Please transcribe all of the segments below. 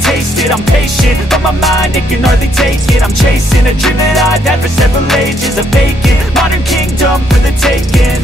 taste it. I'm patient, but my mind, it can hardly take it. I'm chasing a dream that I've had for several ages A vacant, modern kingdom for the taking.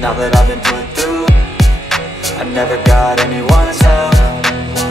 Now that I've been put through I never got anyone's help.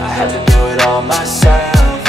I had to do it all myself.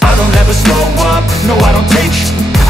I don't ever slow up, no I don't take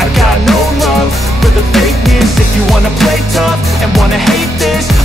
I got no love for the fakeness. If you wanna play tough and wanna hate this